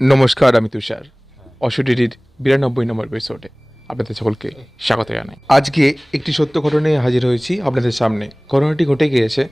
নমস্কার, আমি তুষার। অশোটির বিরানব্বই নম্বর এপিসোডে আপনাদের সকলকে স্বাগত জানাই। আজকে একটি সত্য ঘটনায় হাজির হয়েছি আপনাদের সামনে। ঘটনাটি ঘটে গিয়েছে,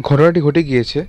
ঘটনাটি ঘটে গিয়েছে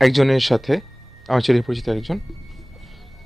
একজনের সাথে, আমার চির পরিচিত একজন।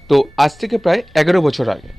তো আজ থেকে প্রায় এগারো বছর আগে,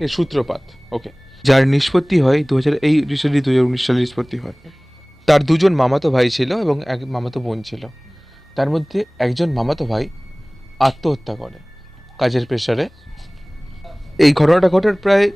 এর সূত্রপাত, ওকে। যার নিষ্পত্তি হয় দু হাজার এই রিসেন্টলি দু হাজার উনিশ সালে নিষ্পত্তি হয়। তার দুজন মামাতো ভাই ছিল এবং এক মামাতো বোন ছিল। তার মধ্যে একজন মামাতো ভাই আত্মহত্যা করে। কাজের প্রেশারে এই ঘটনাটা ঘটার প্রায়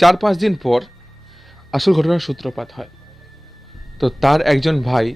চার পাঁচ দিন পর আসল ঘটনার সূত্রপাত হয়। তো তার একজন ভাই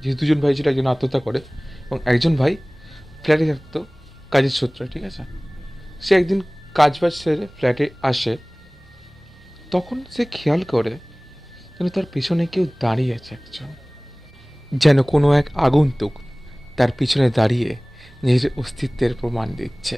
যে দুজন ভাই ছিল একজন আত্মহত্যা করে এবং একজন ভাই ফ্ল্যাটে থাকতো, কাজের সূত্রে, ঠিক আছে? সে একদিন কাজ বাজ সেরে ফ্ল্যাটে আসে। তখন সে খেয়াল করে যেন তার পেছনে কেউ দাঁড়িয়ে আছে একজন। যেন কোনো এক আগন্তুক তার পিছনে দাঁড়িয়ে নিজের অস্তিত্বের প্রমাণ দিচ্ছে।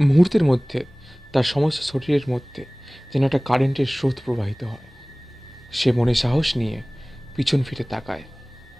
মুহূর্তের মধ্যে, তার সমস্ত শরীরের মধ্যে যেন একটা কারেন্টের স্রোত প্রবাহিত হয়। সে মনে সাহস নিয়ে পিছন ফিরে তাকায়।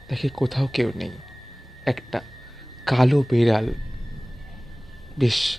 দেখে কোথাও কেউ নেই। একটা কালো বেড়াল বেশ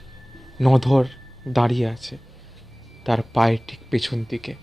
নধর দাঁড়িয়ে আছে তার পায়ের ঠিক পেছন দিকে।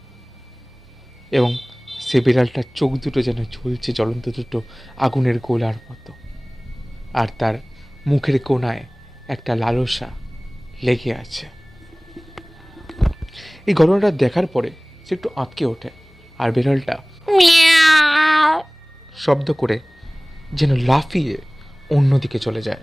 এবং সে বিড়ালটার চোখ দুটো যেন ঝুলছে জ্বলন্ত দুটো আগুনের গোলার মতো। আর তার মুখের কোণায় একটা লালসা লেগে আছে। এই ঘটনাটা দেখার পরে সে একটু আঁতকে ওঠে আর বিড়ালটা শব্দ করে যেন লাফিয়ে অন্যদিকে চলে যায়।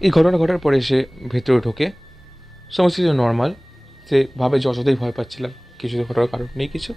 এই ঘটনা ঘটার পরে সে ভেতরে ঢোকে। সমস্ত কিছু নর্মাল সে ভাবে যে অযথাই ভয় পাচ্ছিলাম কিছু ঘটার কারণ নেই কিছু।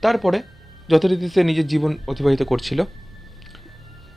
তারপরে যথারীতি সে নিজের জীবন অতিবাহিত করছিল।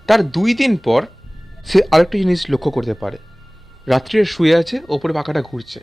তার দুই দিন পর সে আরেকটা জিনিস লক্ষ্য করতে পারে। রাত্রে শুয়ে আছে, ওপরে পাখাটা ঘুরছে।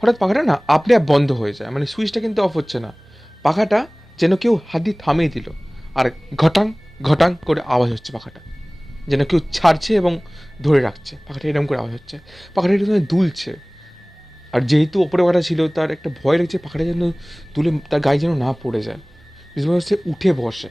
হঠাৎ পাখাটা না আপনি আপ বন্ধ হয়ে যায় মানে সুইচটা কিন্তু অফ হচ্ছে না। পাখাটা যেন কেউ হাত দিয়ে থামিয়ে দিল, আর ঘটাং ঘটাং করে আওয়াজ হচ্ছে পাখাটা। যেন কেউ ছাড়ছে এবং ধরে রাখছে, পাখাটা এরকম করে আওয়াজ হচ্ছে। পাখাটা এরকম দুলছে। আর যেহেতু ওপরে পাখাটা ছিল, তার একটা ভয় লাগছে, পাখাটা যেন তুলে, তার গায়ে যেন না পড়ে যায়। সে উঠে বসে,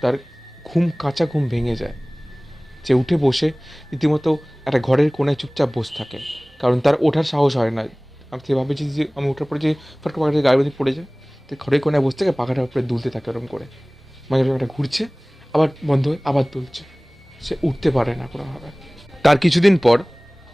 তার ঘুম কাঁচা ঘুম ভেঙে যায়। সে উঠে বসে রীতিমতো একটা ঘরের কোনায় চুপচাপ বসে থাকে। কারণ তার ওঠার সাহস হয় না। আমি সে ভাবে যে যে, আমি ওঠার পরে যে ফটকা পাখাটা গায়ের মধ্যে পড়ে যায় তো ঘরের কোনায় বসে থাকে, পাখাটা উপরে দুলতে থাকে ওরকম করে। মাঝে মাঝে পাখাটা ঘুরছে, আবার বন্ধ হয়ে আবার তুলছে সে উঠতে পারে না কোনোভাবে। তার কিছুদিন পর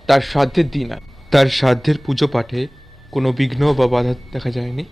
তার শ্রাদ্ধের দিন তার শ্রাদ্ধের পুজো পাঠে কোনো বিঘ্ন বা বাধা দেখা যায়নি।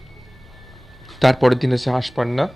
তারপরের দিনে সে আশপান্না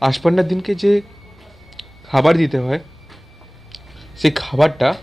আশপান্নার দিনকে যে খাবার দিতে হয় সেই খাবারটা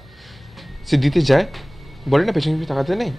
সে দিতে যায়, বলে না পেছন ফিরে তাকাতে নেই?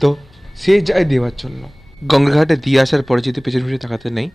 তো সে যায় দেওয়ার জন্য। গঙ্গাঘাটে দিয়ে আসার পরে যদি পেছন ফিরে তাকাতে নেই,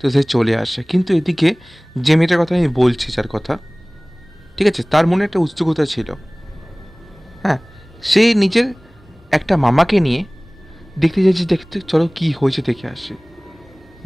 তো সে চলে আসে। কিন্তু এদিকে যে মেয়েটার কথা আমি বলছি, যার কথা, ঠিক আছে, তার মনে একটা উৎসুকতা ছিল। হ্যাঁ সে নিজের একটা মামাকে নিয়ে দেখতে যাচ্ছে, দেখতে চলো কি হয়েছে, দেখে আসে।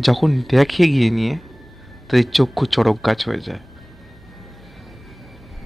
যখন দেখে গিয়ে নিয়ে তাদের চক্ষু চড়ক গাছ হয়ে যায়।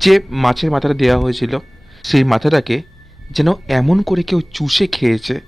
যে মাছের মাথাটা দেওয়া হয়েছিল, সেই মাথাটাকে যেন এমন করে কেউ চুষে খেয়েছে,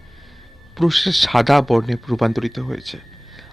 পুরো সে সাদা বর্ণে রূপান্তরিত হয়েছে।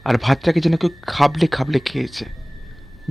আর ভাতটাকে যেন কেউ খাবলে খাবলে খেয়েছে।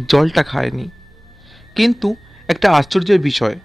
জলটা খায়নি। কিন্তু একটা আশ্চর্যের বিষয়,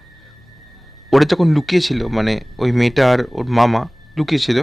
ওরা যখন লুকিয়েছিল মানে ওই মেয়েটা আর ওর মামা লুকিয়েছিল,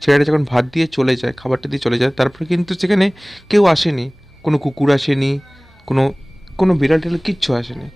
ছেলেটা যখন ভাত দিয়ে চলে যায়, খাবারটা দিয়ে চলে যায়, তারপরে কিন্তু সেখানে কেউ আসেনি। কোনো কুকুর আসেনি, কোনো কোনো বিড়াল টিড়াল কিচ্ছু আসেনি।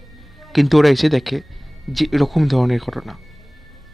কিন্তু ওরা এসে দেখে যে এরকম ধরনের ঘটনা।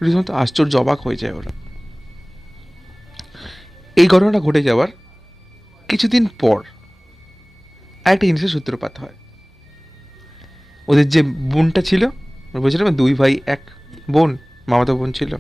রীতিমতো আশ্চর্য অবাক হয়ে যায় ওরা। এই ঘটনাটা ঘটে যাওয়ার কিছুদিন পর একটা জিনিসের সূত্রপাত হয়। ওদের যে বোনটা ছিল বলছিলাম দুই ভাই, এক বোন, মামাতো বোন ছিল,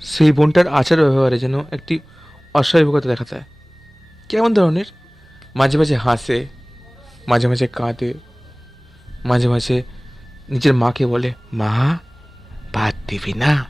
সেই বোনটার আচার ব্যবহারে যেন একটি অস্বাভাবিকতা দেখা যায়। কেমন ধরনের? মাঝে মাঝে হাসে, মাঝে মাঝে কাঁদে, মাঝে মাঝে নিজের মাকে বলে, মা, ভাত দিবি না?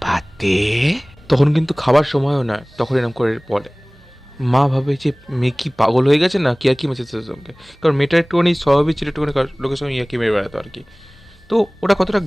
ভাত দে। তখন কিন্তু খাবার সময়ও নয়, তখন এরকম করে বলে। মা ভাবে যে মেয়ে কি পাগল হয়ে গেছে না কি আর কি মেসেজ সঙ্গে কারণ মেয়েটা একটুখানি স্বভাবই ছিল, একটুখানি কার- লোকের সঙ্গে ইয়াকি মেরে বেড়াতো আর কি। তো ওটা কতটা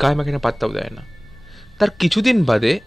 গায়ে মাখে না পাত্তাও দেয় না। তার কিছুদিন বাদে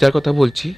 যার কথা বলছি,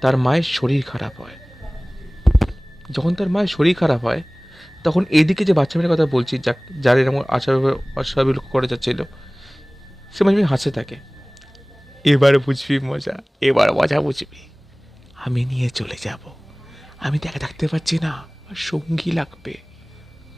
তার মায়ের শরীর খারাপ হয়। যখন তার মায়ের শরীর খারাপ হয় তখন এইদিকে যে বাচ্চা মেয়ের কথা বলছি যা যার এরকম আচার অস্বাভাবিক লক্ষ্য করা যাচ্ছিল, সে মাঝে হাসে থাকে। এবার বুঝবি মজা, এবার মজা বুঝবি। আমি নিয়ে চলে যাব। আমি একা থাকতে পারছি না, আর সঙ্গী লাগবে।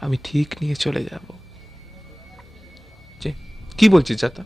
আমি ঠিক নিয়ে চলে যাব। যে, কি বলছিস চাতা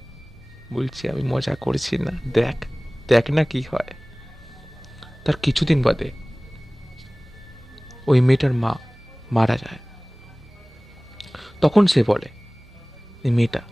বলছি, আমি মজা করছি না। দেখ দেখ না কি হয়। তার কিছুদিন বাদে ওই মেয়েটার মা মারা যায়। তখন সে বলে মেয়েটা,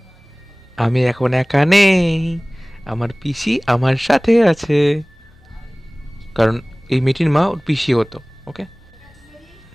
আমি এখন একা নেই, আমার পিসি আমার সাথে আছে। কারণ এই মেয়েটির মা ওর পিসি হতো, ওকে?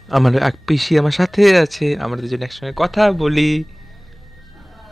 আমার এক পিসি আমার সাথে আছে, আমরা দুজন একসঙ্গে কথা বলি।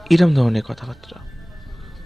এরম ধরনের কথাবার্তা।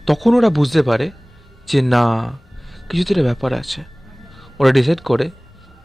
তখন ওরা বুঝতে পারে যে না কিছু তো একটা ব্যাপার আছে। ওরা ডিসাইড করে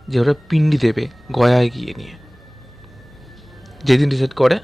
যে ওরা পিন্ডি দেবে গয়ায় গিয়ে নিয়ে। যেদিন ডিসাইড করে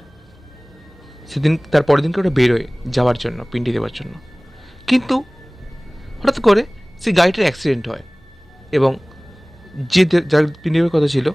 সেদিন তার পরের দিনকে ওটা বেরোয় যাওয়ার জন্য, পিন্ডি দেওয়ার জন্য। কিন্তু হঠাৎ করে সেই গাড়িটার অ্যাক্সিডেন্ট হয় এবং যে যার পিন্ডি দেওয়ার কথা ছিল,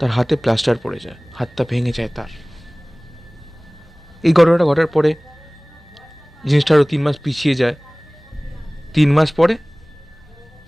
তার হাতে প্লাস্টার পড়ে যায়, হাতটা ভেঙে যায় তার। এই ঘটনাটা ঘটার পরে জিনিসটা আরও তিন মাস পিছিয়ে যায়। তিন মাস পরে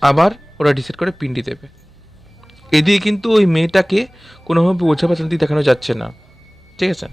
আবার ওরা ডিসাইড করে পিন্ডি দেবে। এদিকে কিন্তু ওই মেয়েটাকে কোনোভাবে বোঝা পাতান্তি দেখানো যাচ্ছে না। ঠিক আছে?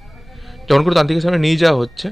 যখন করে তান্ত্রিকের সামনে নিয়ে যাওয়া হচ্ছে,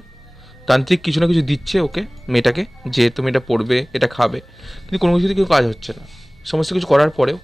তান্ত্রিক কিছু না কিছু দিচ্ছে ওকে, মেয়েটাকে, যে তুমি এটা পড়বে, এটা খাবে। কিন্তু কোনো কিছুতে কেউ কাজ হচ্ছে না। সমস্ত কিছু করার পরেও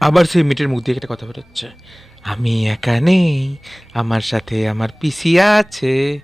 আবার সেই মেয়েটার মুখ দিয়ে একটা কথা বেরোচ্ছে। আমি একা নেই, আমার সাথে আমার পিসি আছে।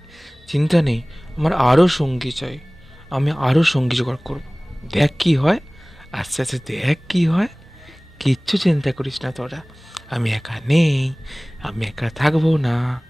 চিন্তা নেই, আমার আরও সঙ্গী চাই। আমি আরও সঙ্গী জোগাড় করব। দেখ কি হয়, আস্তে আস্তে দেখ কি হয়। কিচ্ছু চিন্তা করিস না তোরা। আমি একা নেই, আমি একা থাকব না।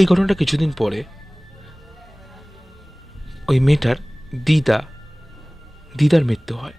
এই ঘটনাটা কিছুদিন পরে ওই মেয়েটার দিদা, দিদার মৃত্যু হয়।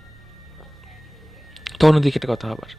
তখন ওদিকে একটা কথা আবার।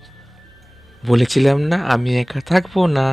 বলেছিলাম না, আমি একা থাকব না।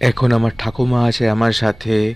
এখন আমার ঠাকুমা আছে আমার সাথে,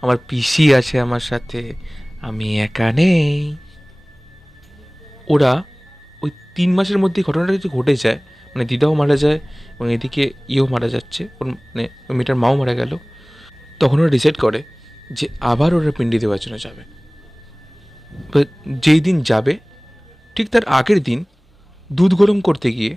আমার পিসি আছে আমার সাথে, আমি একা নেই। ওরা ওই তিন মাসের মধ্যে ঘটনাটা যদি ঘটে যায় মানে দিদাও মারা যায় এবং এদিকে ইয়েও মারা যাচ্ছে, ওর মানে মেয়েটার মাও মারা গেল তখন ওরা ডিসাইড করে যে আবার ওরা পিন্ডি দেওয়ার জন্য যাবে। যেই দিন যাবে, ঠিক তার আগের দিন দুধ গরম করতে গিয়ে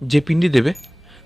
যে পিন্ডি দেবে,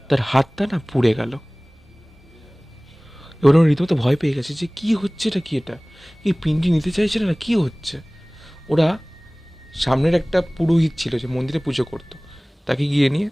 তার হাতটা না পুড়ে গেল। এবার ওরা রীতিমতো ভয় পেয়ে গেছে যে কী হচ্ছে, এটা কি এটা? এই পিন্ডি নিতে চাইছে না কী হচ্ছে? ওরা সামনের একটা পুরোহিত ছিল যে মন্দিরে পুজো করতো, তাকে গিয়ে নিয়ে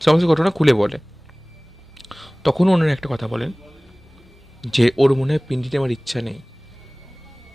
সমস্ত ঘটনা খুলে বলে। তখন ওনারা একটা কথা বলেন যে ওর মনে হয় পিন্ডি নেওয়ার ইচ্ছা নেই।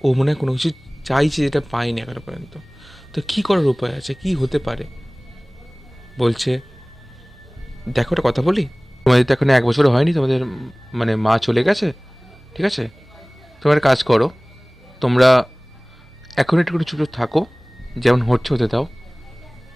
ও মনে হয় কোনো কিছু চাইছে যেটা পায়নি এখনও পর্যন্ত। তো কী করার উপায় আছে? কি হতে পারে? বলছে, দেখো একটা কথা বলি। তোমাদের তো এখন এক বছর হয়নি, তোমাদের মানে মা চলে গেছে, ঠিক আছে? তোমার কাজ করো, তোমরা এখন একটু চুপ থাকো, যেমন হচ্ছে হতে দাও।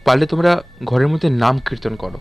পারলে তোমরা ঘরের মধ্যে নাম কীর্তন করো।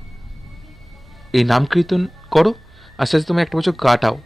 এই নাম কীর্তন করো, আস্তে আস্তে তোমরা একটা বছর কাটাও।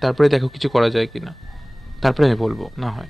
তারপরে দেখো কিছু করা যায় কি না তারপরে আমি বলব, না হয়।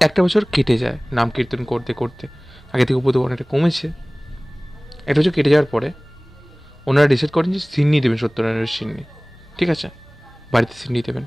একটা বছর কেটে যায় নাম কীর্তন করতে করতে। আগে থেকে উপদ্রব অনেকটা কমেছে। একটা বছর কেটে যাওয়ার পরে ওনারা ডিসাইড করেন যে সিন্নি দেবেন সত্যনারায়ণের সিন্নি। ঠিক আছে? বাড়িতে সিন্নি দেবেন।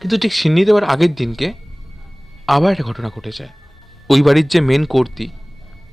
কিন্তু ঠিক সিন্নি দেওয়ার আগের দিনকে আবার একটা ঘটনা ঘটে যায়। ওই বাড়ির যে মেন কর্তি,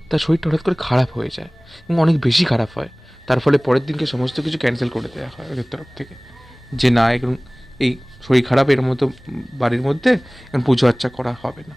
তার শরীরটা হঠাৎ করে খারাপ হয়ে যায় এবং অনেক বেশি খারাপ হয়। তার ফলে পরের দিনকে সমস্ত কিছু ক্যান্সেল করে দেওয়া হয় ওদের তরফ থেকে। যে না এখন এই শরীর খারাপ এর মতো বাড়ির মধ্যে পুজো আর্চা করা হবে না।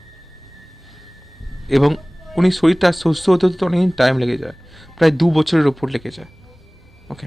এবং উনি শরীরটা সুস্থ হতে হতে অনেকদিন টাইম লেগে যায়। প্রায় দু বছরের ওপর লেগে যায়। ওকে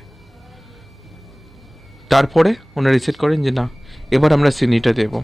তারপরে ওনারা রিসেট করেন যে না, এবার আমরা সিন্নিটা দেব।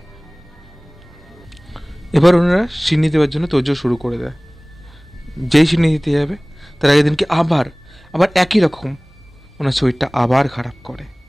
এবার ওনারা সিন্নি দেওয়ার জন্য তোজো শুরু করে দেয়। যেই সিন্নি দিতে যাবে, তার আগের দিনকে আবার আবার একই রকম। ওনার শরীরটা আবার খারাপ করে।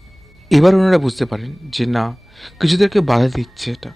এবার ওনারা বুঝতে পারেন যে না, কিছুদেরকে বাধা দিচ্ছে এটা।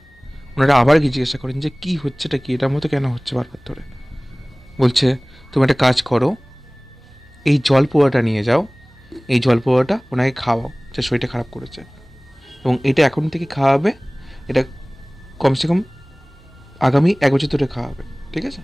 ওনারা আবার গিয়ে জিজ্ঞাসা করেন যে কী হচ্ছে এটা কি? এটার মতো কেন হচ্ছে বারবার ধরে? বলছে, তুমি একটা কাজ করো, এই জল পোয়াটা নিয়ে যাও, এই জল পোয়াটা ওনাকে খাওয়াও, যে শরীরটা খারাপ করেছে। এবং এটা এখন থেকে খাওয়াবে, এটা কমসে কম আগামী এক বছর ধরে খাওয়াবে, ঠিক আছে?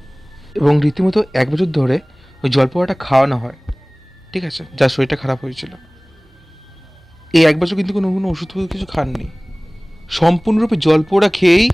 এবং রীতিমতো এক বছর ধরে ওই জল পোয়াটা খাওয়ানো হয়, ঠিক আছে? যার শরীরটা খারাপ হয়েছিল। এই এক বছর কিন্তু কোনো কোনো ওষুধ কিছু খাননি। সম্পূর্ণরূপে জল পোড়া খেয়েই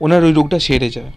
ওনার ওই রোগটা সেরে যায়।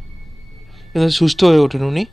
কিন্তু সুস্থ হয়ে ওঠেন উনি।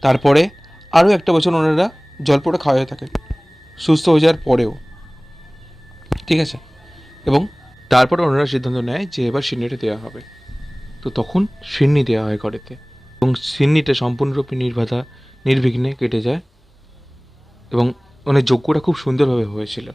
তারপরে আরও একটা বছর ওনারা জলপোড়া খাওয়াতে থাকেন। সুস্থ হয়ে যাওয়ার পরেও। ঠিক আছে? এবং তারপরে ওনারা সিদ্ধান্ত নেয় যে এবার সিন্নিটা দেওয়া হবে। তো তখন সিন্নি দেওয়া হয় ঘরেতে। এবং সিন্নিটা সম্পূর্ণরূপে নির্বাধা নির্বিঘ্নে কেটে যায়। এবং ওনার যজ্ঞটা খুব সুন্দরভাবে হয়েছিল।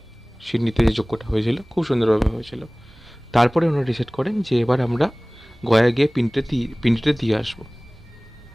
সিডনিতে যে যজ্ঞটা হয়েছিল, খুব সুন্দরভাবে হয়েছিল। তারপরে ওনারা ডিসাইড করেন যে এবার আমরা গয়া গিয়ে পিন্ডিটা দিয়ে পিন্ডিটা দিয়ে আসব।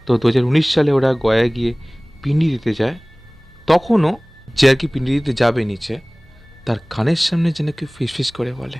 তো দু হাজার উনিশ সালে ওরা গয়া গিয়ে পিন্ডি দিতে যায়। তখনও যে আর কি পিন্ডি দিতে যাবে নিচে, তার কানের সামনে যেন কেউ ফিস ফিস করে বলে,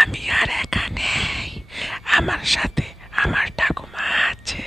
আমি আর একা নেই। আমার সাথে আমার ঠাকুমা আছে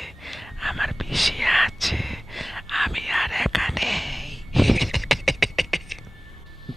আমার পিসি আছে আমি আর একা নেই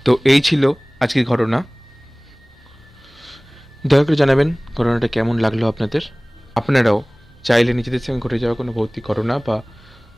তো এই ছিল আজকের ঘটনা। দয়া করে জানাবেন ঘটনাটা কেমন লাগল আপনাদের? আপনারাও চাইলে নিজেদের সঙ্গে ঘটে যাওয়া কোনো ভৌতিক ঘটনা বা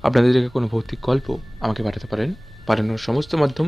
আপনাদের কোনো ভৌতিক গল্প আমাকে পাঠাতে পারেন। পাঠানোর সমস্ত মাধ্যম,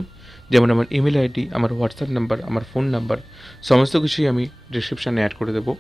যেমন আমার ইমেল আইডি, আমার হোয়াটসঅ্যাপ নাম্বার আমার ফোন নাম্বার সমস্ত কিছুই আমি ডিসক্রিপশানে অ্যাড করে দেবো।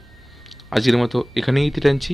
আজকের মতো এখানেই ইতি টানছি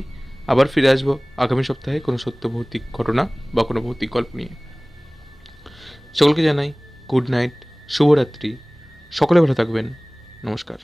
আবার ফিরে আসব আগামী সপ্তাহে কোনো সত্য ভৌতিক ঘটনা বা কোনো ভৌতিক গল্প নিয়ে। সকলকে জানাই গুড নাইট শুভরাত্রি। সকলে ভালো থাকবেন। নমস্কার।